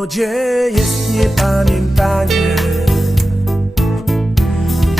wodzie jest niepamiętanie?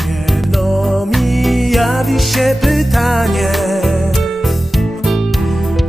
Jedno mi jawi się pytanie.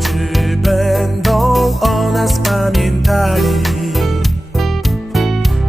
Czy będą o nas pamiętali?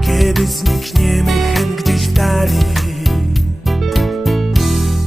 Kiedy znikniemy hen gdzieś w dali?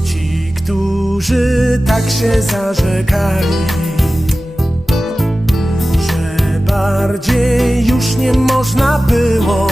Ci, którzy tak się zarzekali bardziej już nie można było,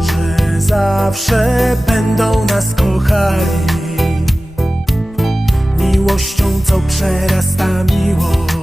że zawsze będą nas kochali miłością, co przerasta miłość.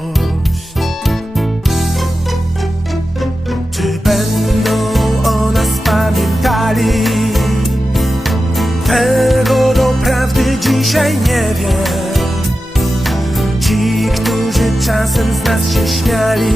Czasem z nas się śmiali,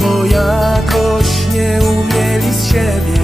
bo jakoś nie umieli z siebie.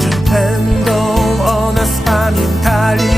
Czy będą o nas pamiętali?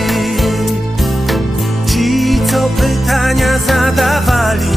Ci, co pytania zadawali,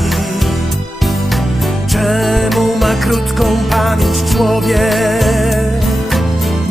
czemu ma krótką pamięć człowiek?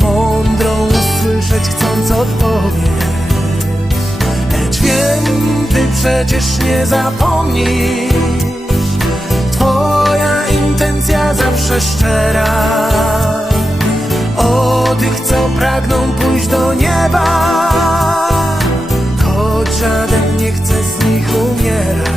Mądrą usłyszeć chcąc odpowiedź. Przecież nie zapomnisz. Twoja intencja zawsze szczera. O tych, co pragną pójść do nieba Choć żaden nie chce z nich umierać.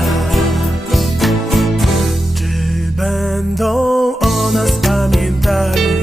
Czy będą o nas pamiętali?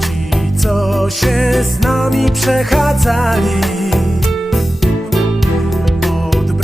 Ci, co się z nami przechadzali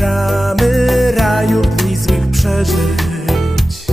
Bramy raju dni złych przeżyć.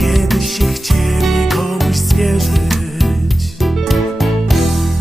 Kiedy się chcieli komuś zwierzyć.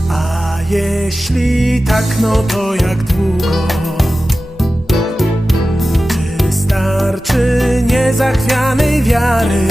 A jeśli tak, no to jak długo? Czy starczy niezachwianej wiary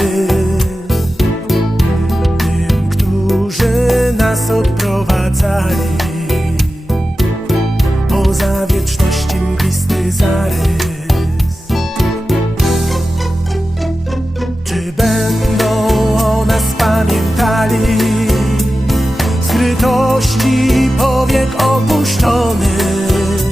skrytości powiek opuszczonych?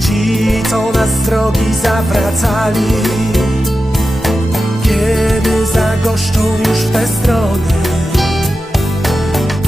Ci, co nas z drogi zawracali kiedy zagoszczą już te strony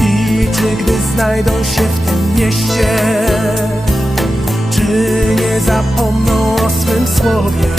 I czy gdy znajdą się w tym mieście Czy nie zapomną o swym słowie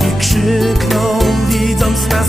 I krzykną widząc nas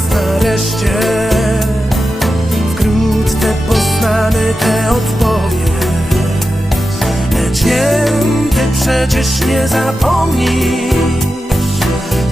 przecież nie zapomnisz.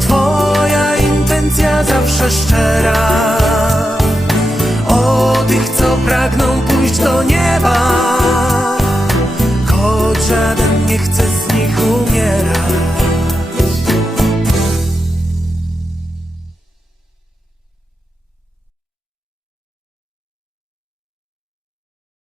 Twoja intencja zawsze szczera. O tych, co pragną pójść do nieba. Choć żaden nie chce z